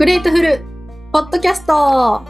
グレートフルポッドキャスト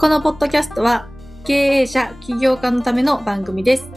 このポッドキャストは経営者、起業家のための番組です。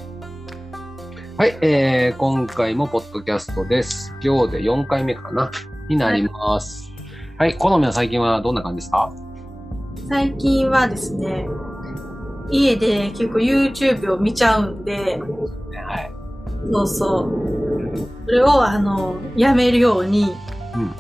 はい、えー、今回もポッドキャストです。今日で4回目かな？になります。はい、好みは最近はどんな感じですか？最近はですね、家で結構 YouTube を見ちゃうんで、はい。そうそう。それをあの、やめるように、うん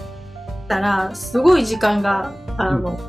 したら、すごい時間が、あの、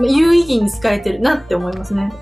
有意義に使えてるなって思いますね。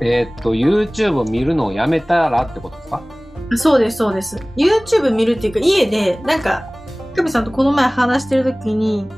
えーっと、YouTube を見るのをやめたらってことですか？そうです、そうです。YouTube 見るっていうか、家で、なんか、神さんとこの前話してる時に、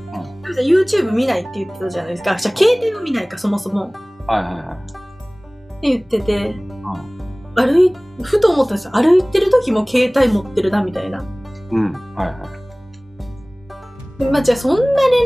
神さん YouTube 見ないって言ってたじゃないですか。じゃあ、携帯を見ないか、そもそも。はいはいはって言ってて、歩い、ふと思ったんですよ。歩いてる時も携帯持ってるな、みたいな。い。うん、はいはい。まあ、じゃあ、そんな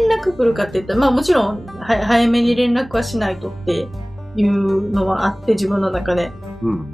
連絡来るかって言ったら、まあ、もちろん、は早めに連絡はしないとっていうのはあって、自分の中で。うん。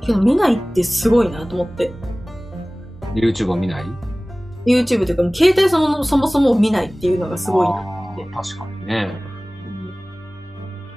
けど、見ないってすごいなと思って。YouTube を見ない？YouTube というか、携帯そもそもそも見ないっていうのがすごいな。あー確かにね。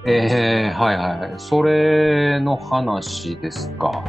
えー、はいはいはい。それの話ですか。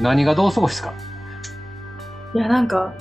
何がどうすごいですか？いや、なんか、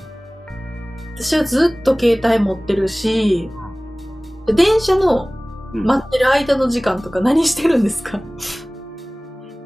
私はずっと携帯持ってるし、電車のうん待ってる間の時間とか何してるんですか？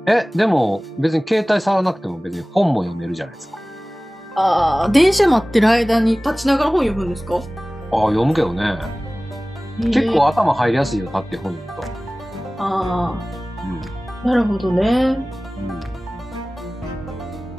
え、でも別に携帯触らなくても別に本も読めるじゃないですか。ああ、電車待ってる間に立ちながら本読むんですか？ああ、読むけどね。結構頭入りやすいよ、立って本読むと。あうん。あ、なるほどね。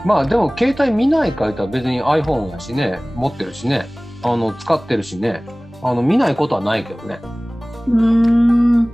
うん。まあでも携帯見ないか言ったら別に iPhone やしね、持ってるしね、あの、使ってるしね、あの、見ないことはないけどね。うーん。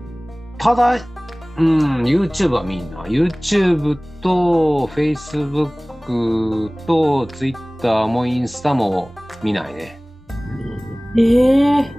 ただ、うん、YouTube は見んな。YouTube と Facebook と Twitter もインスタも見ないね。ええ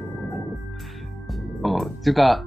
うん。っていうか、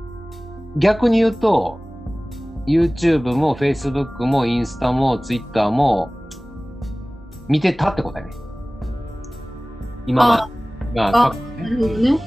逆に言うと、YouTube も Facebook もインスタも Twitter も見てたってことだよね。今まで。まああなるほどね。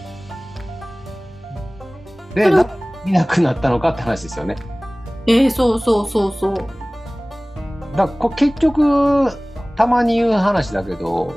で、な見なくなったのかって話ですよね。ええそうそうそうそう。だこ結局、たまに言う話だけど、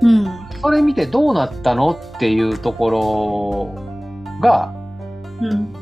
うん。それ見てどうなったのっていうところが、うん。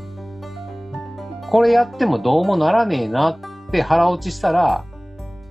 これやってもどうもならねえなって腹落ちしたら、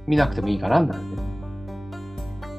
見なくてもいいかな、なんて。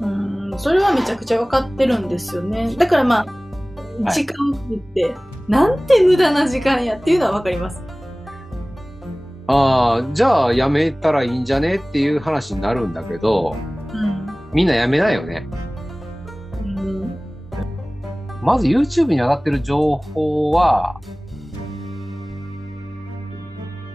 うん。それはめちゃくちゃ分かってるんですよね。だからまあ、はい時間って、なんて無駄な時間やっていうのは分かります。ああ、じゃあやめたらいいんじゃねっていう話になるんだけど、うん。みんなやめないよね。うん。まず YouTube に上がってる情報は、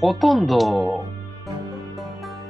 ほとんど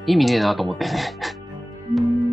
意味ねえなと思ってね。うん。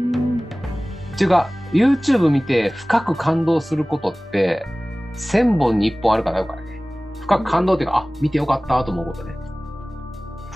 っていうか、YouTube 見て深く感動することって、1000本に1本あるかないからね。深く感動っていうか、あ、見てよかったと思うことね。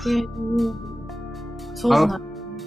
えーそうなん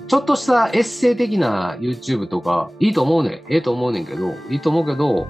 ちょっとしたエッセイ的な YouTube とか、いいと思うねん。ええと思うねんけど、いいと思うけど、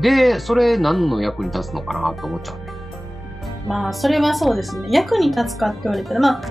で、それ何の役に立つのかなと思っちゃうね。まあ、それはそうですね。役に立つかって言われたら、まあ、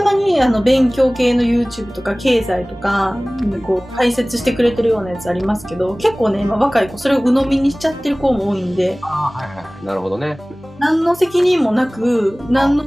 たまにあの勉強系の YouTube とか経済とか、こう解説してくれてるようなやつありますけど、結構ね、今若い子、それを鵜呑みにしちゃってる子も多いんで、ああ、はいはい。なるほどね。何の責任もなく、何の、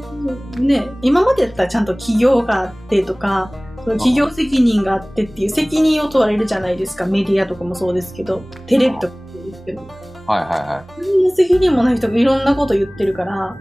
ね、今までだったらちゃんと企業があってとか、その企業責任があってっていう責任を問われるじゃないですか。メディアとかもそうですけど、テレビとかもそうですけど。はいはいはい。何の責任もない人がいろんなこと言ってるから、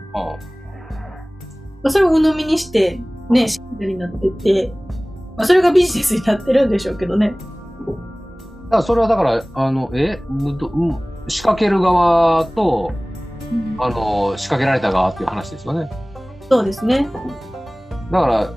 それを鵜呑みにして、ね、信者になってって、まあ、それがビジネスになってるんでしょうけどね。だからそれはだから、あの、え仕掛ける側と、あの、仕掛けられた側っていう話ですよね。そうですね。だから、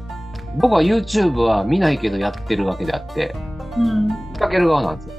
僕は YouTube は見ないけどやってるわけであって、うん。仕掛ける側なんですよ。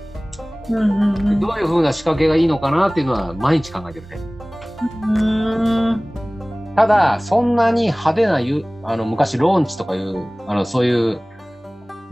うんうんうん。どういう風な仕掛けがいいのかなっていうのは毎日考えてるね。うーん。ただ、そんなに派手なゆ、あの、昔ローンチとかいう、あの、そういう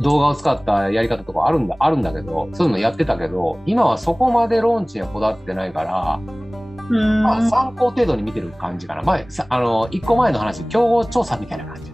動画を使ったやり方とかあるんだ、あるんだけど、そういうのやってたけど、今はそこまでローンチにはこだわってないから、うん。まあ、参考程度に見てる感じかな。前、さあの、一個前の話、競合調査みたいな感じ。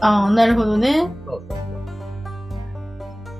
ああ、なるほどね。そうそう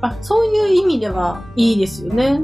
あ、そういう意味ではいいですよね。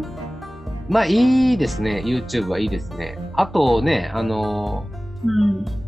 まあ、いいですね。YouTube はいいですね。あとね、あの、うん。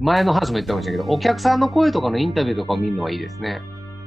前の話も言ったかもしれないけど、お客さんの声とかのインタビューとかを見るのはいいですね。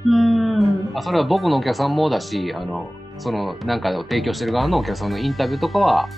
うん。あそれは僕のお客さんもだし、あの、その、なんかを提供してる側のお客さんのインタビューとかは、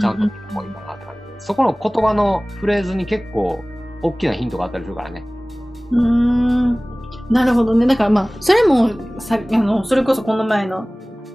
ちゃんと見た方がいいかなって感じで、そこの言葉のフレーズに結構、大きなヒントがあったりするからね。うん。なるほどね。だからまあ、それもさ、あの、それこそこの前の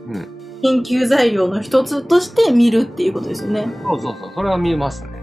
うん。研究材料の一つとして見るっていうことですよね。そうそうそう、それは見えますね。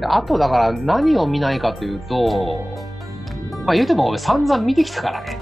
であと、だから何を見ないかというと、まあ言うても俺散々見てきたからね。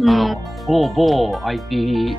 うん。あの、某某 IT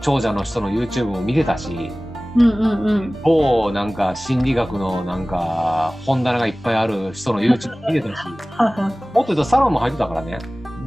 長者の人の YouTube も見てたし、うんうんうん。某なんか心理学のなんか本棚がいっぱいある人の YouTube も 見てたし。もっと言うとサロンも入ってたからね。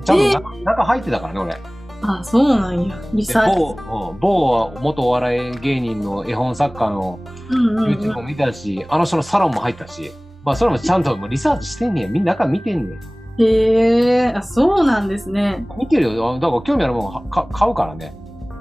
ちゃんと中,、中入ってたからね、俺。あ、そうなんや。リでサーチ。某、うん某元お笑い芸人の絵本作家のうんうんう YouTube もん。見たし、あの人のサロンも入ったし、まあそれもちゃんともうリサーチしてんねん。みんな中見てんねん。へえ、あ、そうなんですね。見てるよ。だから興味あるもんはか買うからね。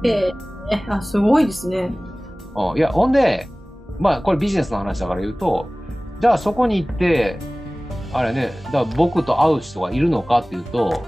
ええ、あ、すごいですね。うん。いや、ほんで、まあこれビジネスの話だから言うと、じゃあそこに行って、あれね、だから僕と会う人がいるのかっていうと、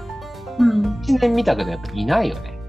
うん。1年見たけどやっぱいないよね。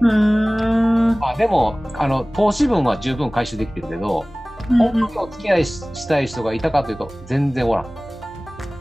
うーん。まあでも、あの、投資分は十分回収できてるけど、本当にお付き合いししたい人がいたかというと、全然おらん。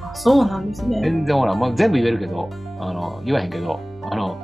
あそうなんですね。全然おらん。まあ全部言えるけど、あの、言わへんけど、あの、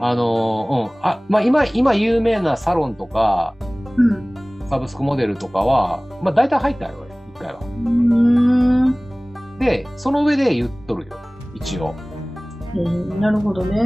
あの、うん。あ、まあ今、今有名なサロンとか、うん。サブスクモデルとかは、まあ大体入ったよ、俺、一回は。で、その上で言っとるよ、一応。えーなるほどね。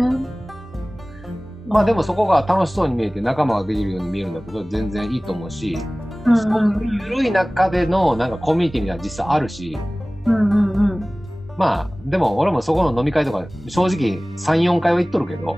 まあでもそこが楽しそうに見えて仲間ができるように見えるんだけど、全然いいと思うし、うんそういう緩い中でのなんかコミュニティみたいなの実際あるし、うんうんうん。まあ、でも俺もそこの飲み会とか、正直3、4回は行っとるけど、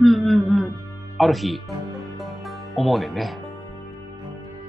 うんうんうん。ある日、思うねんね。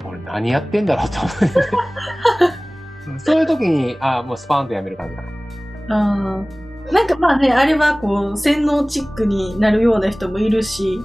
俺何やってんだろうと思う、ね。そういう時に、ああ、もうスパーンとやめる感じかな。あーなんかまあね、あれはこう、洗脳チックになるような人もいるし。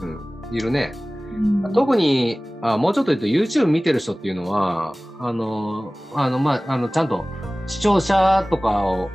うん。いるね。うん特にあ、もうちょっと言うと YouTube 見てる人っていうのは、あの、あの、まあ、あの、ちゃんと視聴者とかを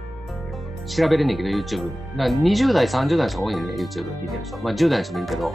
調べれんねんけど、YouTube。だから20代、30代の人が多いねんね、YouTube 見てる人。まあ、10代の人もいるけど。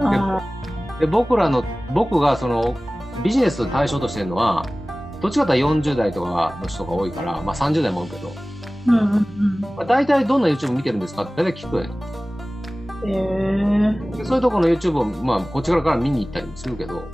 あで、僕らの、僕がその、ビジネスの対象としてるのは、どっちかというと40代とかの人が多いから、まあ30代も多いけど、ーうんうんうん。まあ、大体どんな YouTube 見てるんですかって大体聞くよね。えー、でそういうところの YouTube を、まあ、こっち側から見に行ったりもするけど、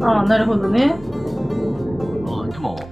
ああ、なるほどね。まあ、でも、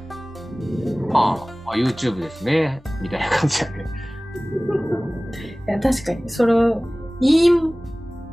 まあ、まあ、YouTube ですね、みたいな感じだね。いや、確かに、それ、いい、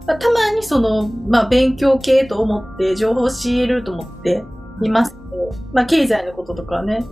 たまにその、まあ、勉強系と思って、情報を仕入れると思っていますけど、まあ、経済のこととかね。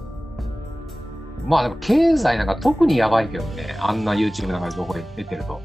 まあ、でも経済なんか特にやばいけどね、あんな YouTube なんかで情報出てると。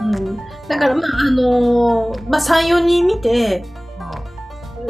うん。だから、まあ、あのーまあ、3、4人見て、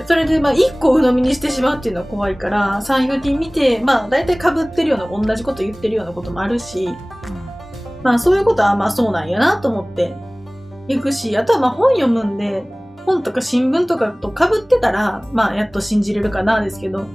それで、まあ、1個鵜呑みにしてしまうっていうのは怖いから、3、4人見て、まあ、大体被ってるような、同じこと言ってるようなこともあるし、まあ、そういうことは、まあ、そうなんやなと思って行くし、あとは、まあ、本読むんで、本とか新聞とかと被ってたら、まあ、やっと信じれるかな、ですけど、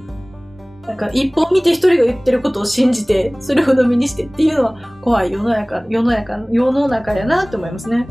なんか、一本見て一人が言ってることを信じて、それを鵜呑みにしてっていうのは、怖い世の中、世の中、世の中やなって思いますね。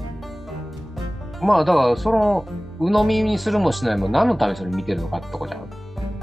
まあ、だから、その、鵜呑みにするもしないも何のためにそれ見てるのかってとこじゃん。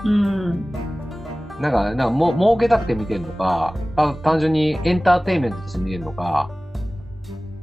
うん。なんか、なんかも、儲けたくて見てるのか、た単純にエンターテインメントとして見てるのか、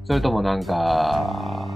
それともなんか、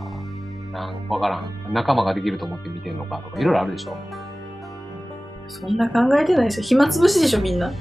なんわからん。仲間ができると思って見てるのかとか、いろいろあるでしょ。そんな考えてないですよ。暇つぶしでしょ、みんな。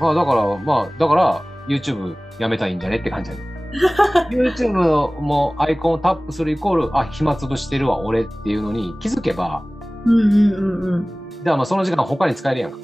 まあだから、まあ、だから、YouTube やめたらいいんじゃねって感じだね。YouTube もアイコンをタップするイコール、あ、暇つぶしてるわ、俺っていうのに気づけば、うんうんうんうん。じゃあまあその時間他に使えるやんか。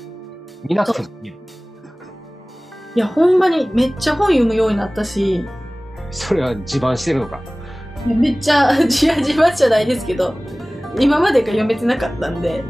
見なくてもいい。いや、ほんまにめっちゃ本読むようになったし、それは自慢してるのか。めっちゃ、自慢じゃないですけど、今までが読めてなかったんで、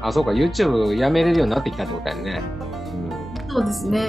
あ、そうか、YouTube やめれるようになってきたってことだよね。うん、そうですね。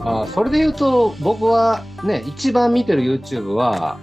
あそれで言うと、僕はね、一番見てる YouTube は、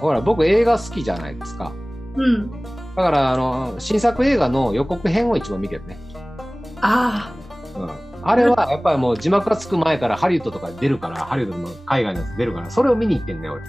ほら、僕映画好きじゃないですか。うん。だから、あの、新作映画の予告編を一番見てるね。ああ。うん。あれはやっぱりもう字幕がつく前からハリウッドとか出るから、ハリウッドの海外のやつ出るから、それを見に行ってんだよ、俺。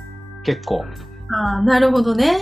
結構。ああ、なるほどね。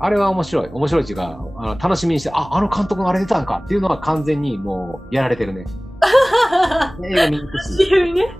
あれは面白い。面白いっていうか、あの楽しみにして、あ、あの監督のあれ出たんかっていうのは完全にもうやられてるね。映画見に行くし。ね。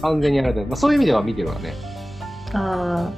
完全にやられてる。まあ、そういう意味では見てるわね。あ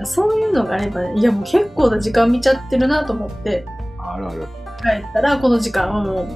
あ、そういうのがあれば、いやもう結構な時間見ちゃってるなと思って。あるある。帰ったら、この時間はもう、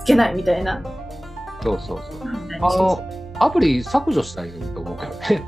つけないみたいな。そうそうそう。あの、アプリ削除したいと思うけどね。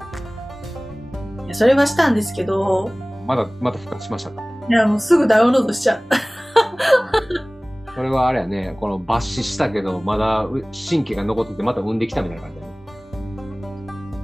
いや、それはしたんですけど。まだ、まだ復活しましたか？いや、もうすぐダウンロードしちゃう。それはあれやね、この抜歯したけど、まだ神経が残ってて、また産んできたみたいな感じだね。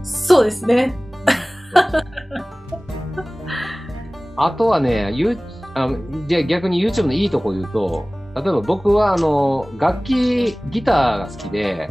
そうですね。あとはね、ゆあじゃ逆に YouTube のいいとこ言うと、例えば僕はあの楽器、ギターが好きで、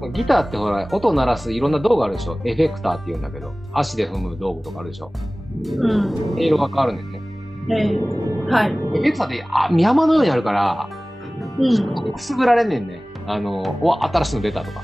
うん、ギターってほら、音を鳴らすいろんな道具あるでしょ？エフェクターって言うんだけど、足で踏む道具とかあるでしょ？うん。音色が変わるんだよね。えー、はい。エフェクターってあ山のようにあるから、うん。くすぐられんねんね。あの、わ、新しいの出たとか。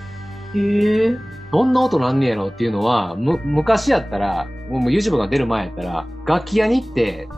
へえー。どんな音なんねやろっていうのは、む、昔やったら、もう YouTube が出る前やったら、楽器屋に行って、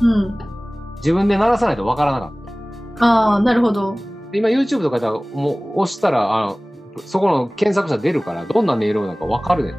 うん。自分で鳴らさないとわからなかった。ああ、なるほど。今 YouTube とかだもう押したら、あの、そこの検索者出るから、どんな音色なのかわかるね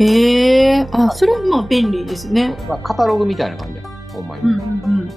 へえ、あ、それはまあ便利ですね。カタログみたいな感じだよ、ほんまに。うんうんうん。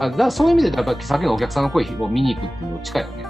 あだそういう意味でやっぱりさっきのお客さんの声を見に行くっていうの近いよね。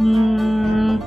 うん。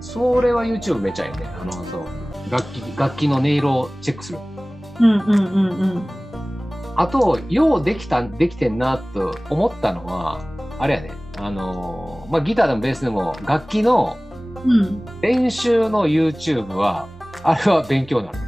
それは YouTube めちゃいいね。あの、そう。楽器、楽器の音色をチェックする。うんうんうんうん。あと、ようできた、できてんなと思ったのは、あれやね。あのー、まあ、ギターでもベースでも楽器の練習の YouTube は、あれは勉強になる。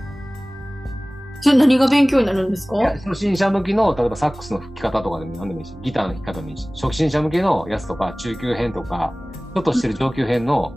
それ何が勉強になるんですか？初心者向きの、例えばサックスの吹き方とかでも何でもいいし、ギターの弾き方でもいいし、初心者向けのやつとか、中級編とか、ちょっとしてる上級編の、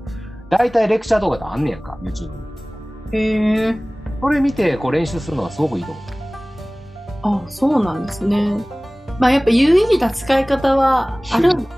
大体レクチャー動画ってあんねやんか、YouTube へえ。これ見て、こう練習するのはすごくいいと思う。あ、そうなんですね。まあやっぱ有意義な使い方はあるんだ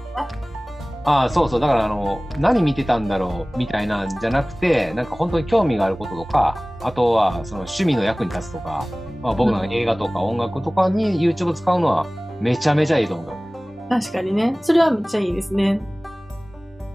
ああ、そうそう。だから、あの、何見てたんだろうみたいなんじゃなくて、なんか本当に興味があることとか、あとは、その趣味の役に立つとか、まあ僕の映画とか音楽とかに YouTube 使うのはめちゃめちゃいいと思う。確かにね。それはめっちゃいいですね。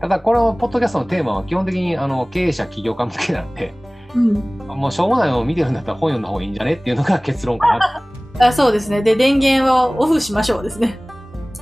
ただ、このポッドキャストのテーマは基本的に、あの、経営者、起業家向けなんで、うん。もうしょうもないのを見てるんだったら本読んだ方がいいんじゃねっていうのが結論かな。あそうですね。で、電源はオフしましょうですね。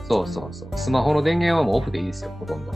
そうそうそう。スマホの電源はもうオフでいいですよ、ほとんど。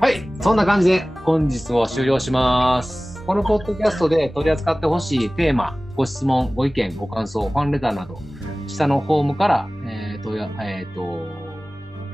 はい。そんな感じで本日も終了します。このポッドキャストで取り扱ってほしいテーマ、ご質問、ご意見、ご感想、ファンレターなど、下のフォームから、えっ、ー、と、えっ、ー、と、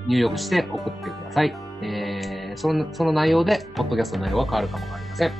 入力して送ってください。えー、その、その内容で、ポッドキャストの内容は変わるかもわかりません。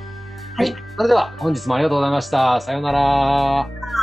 はい。それでは、本日もありがとうございました。さようなら。